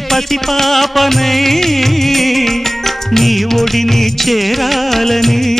పతి పాపనై నీ ఒడిని చేరాలని.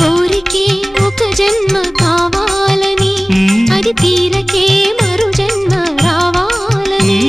కోరికి ఒక జన్మ కావాలని. అది తీరకే మరు జన్మ రావాలని.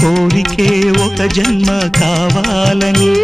కోరికే ఒక జన్మ కావాలని.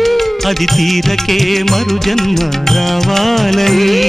అది తీరకే మరు జన్మ రావాలని.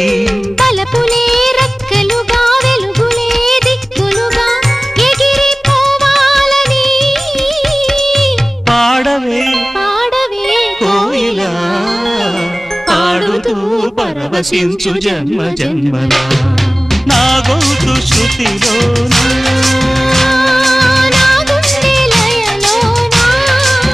కోయిలా పాడుతూ పరవశించు జన్మ జన్మలా. నా గొంతు శృతిలోనా